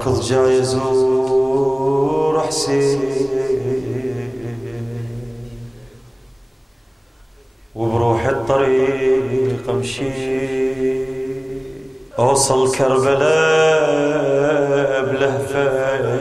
ركض جاي يزور حسين وبروح الطريق أمشي. أوصل كربلاء بلهفة.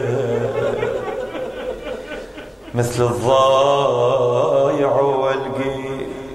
مثل الضايع والقي.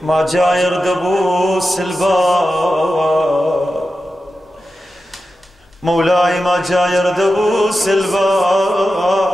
ما جاير دبوس الباب. مولاي ما جاير دبوس الباب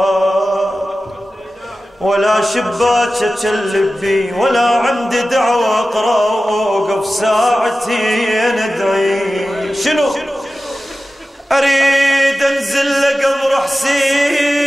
ولا شباك اتشلب بي ولا عندي دعوة أقرأ واوقف ساعتين ادعي شنو؟ أريد أنزل لقبر حسين.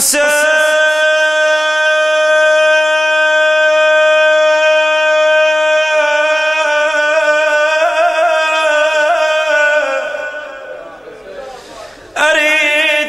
أريد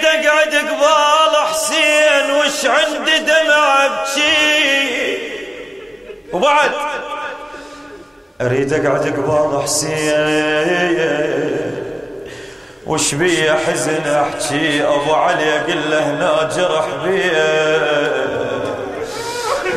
أقعد قبال حسين وش عندي دمع ابكي وبعد. أريد أقعد قبال حسين. وش بي حزن احكي أبو علي أقول له هنا جرح بي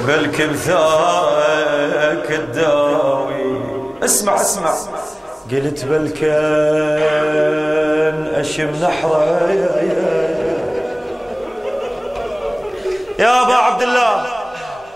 بلكم ثارك الداوي اسمع اسمع. قلت بلكن أشم نحرة. يا أبا عبد الله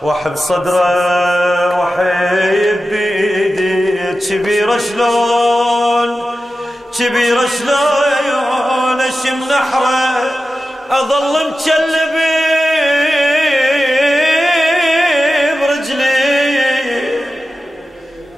واحب صدره وحيب بيدي كبيره شلون؟ كبيرة شلون؟ اظل مكلبي برجلي.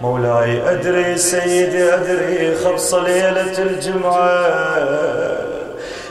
مولاي أدري سيدي أدري خبص ليلة الجمعة.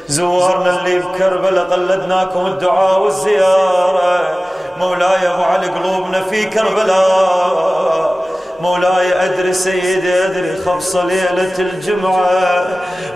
زوارنا اللي بكربلاء قلدناكم الدعاء والزيارة. مولاي أبو علي قلوبنا في كربلاء. مولاي أدري سيدي أدري خبص ليلة الجمعة.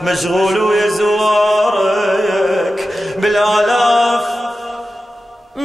مشغول ويا زوارك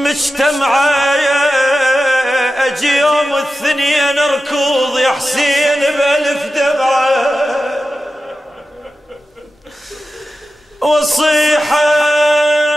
مجتمعة أجي يوم الاثنين أركض يا حسين بألف دمعة وصيحة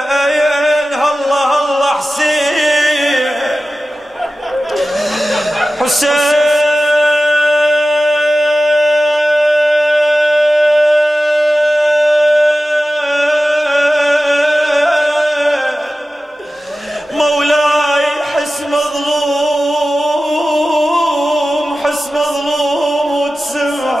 مظلوم وتسمع.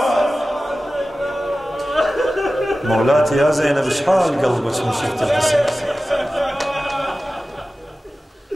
مولاتي يا زينب شحال قلبك من شفت الحسين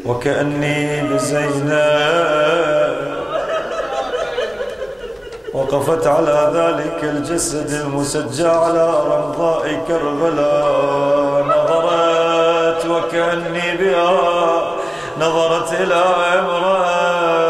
وكأني بزينب. وقفت على ذلك الجسد المسجى على رمضاء كربلاء. نظرت وكأني بها نظرت إلى امرأة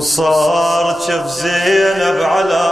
وصار شف زينب على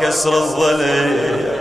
كسر الضليع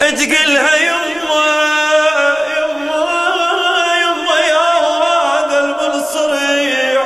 تقلها يما يما يما يا هذا المنصريع.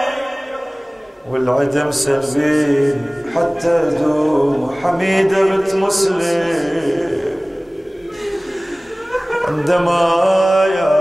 والعدم سلبين حتى دوم حميدة بنت مسلم. عندما يا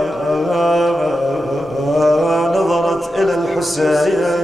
نظرت إلى الحسين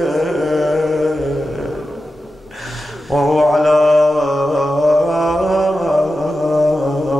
وهو على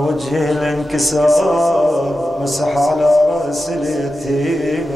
وجه الانكسار مسح على رأس اليتيم.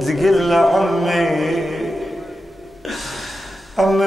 تقل عمي عمي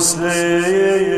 مسلم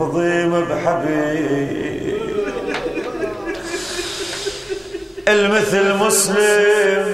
عظيم بحبيب. المثل مسلم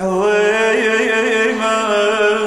عظيم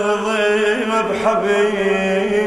عظيم بحبيب.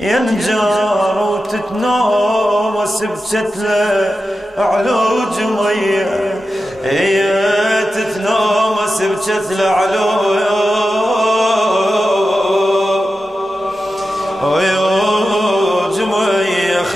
ينجار وتتنوم وسبتت له علوج مية. هي تتنوم وسبتت له علوج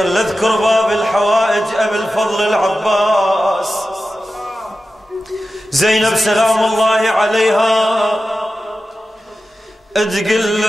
خل أذكر باب الحوائج أبي الفضل العباس. زينب سلام الله عليها. تقول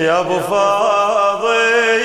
يا أبو فاضل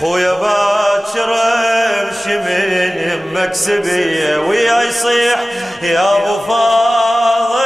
خويا باكر امشي من يمك سبيه ويا يصيح يا أبو فاضل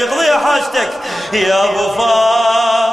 يقضي حاجتك. يا أبو فاضل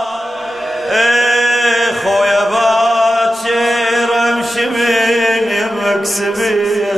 خويا باكر امشي من يمك سبيه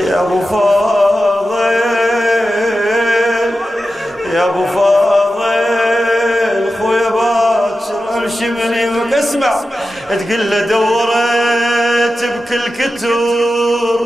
يا أبو فاضل. تقول له دورت بكل كتور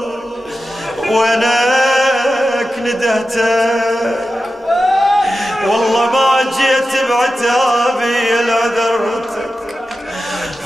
وينك ندهتك والله ما جيت بعتابي العذرتك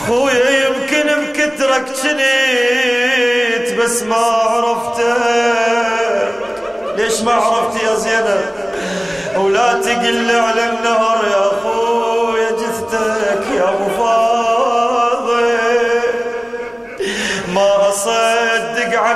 خويا يمكن بكترك جنيت بس ما عرفتك ليش ما عرفت يا زينب؟ ولا تقل على النهر يا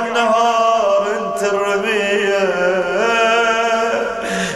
على النهار انت الرميه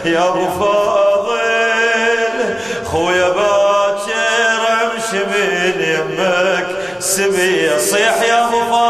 يا أبو فاضل خويا باكر أمشي من يمك. سبي صيح يا أبو فاضل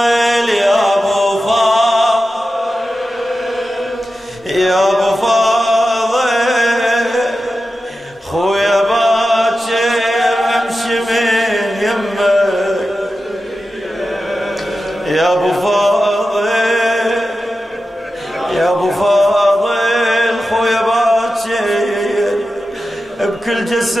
بكل جسد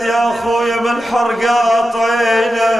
يا خويا من حرقات عينه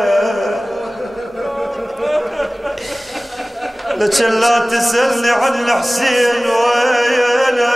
لكن لا تسألني عن الحسين وينه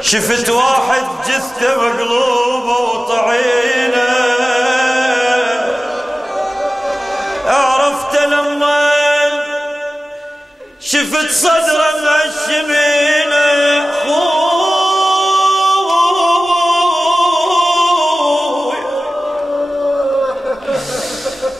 شفت واحد جثة مقلوبة وطعينة. شفت صدره معشمينه خويا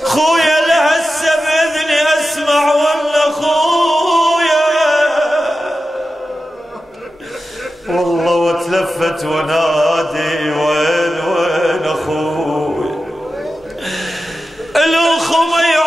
خويا لهسه باذني أسمع ولا خويا. والله وتلفت ونادي وين وين أخوي؟ اخو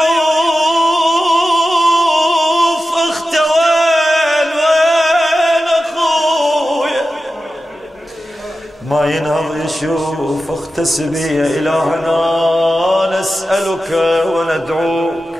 ما ينهض يشوف اخت سبيه إلهنا نسألك وندعوك.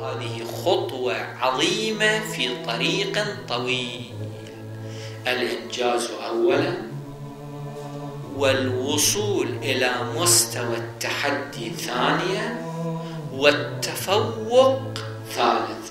هذه خطوة عظيمة في طريق طويل. الإنجاز أولا والوصول إلى مستوى التحدي ثانيا والتفوق ثالثا.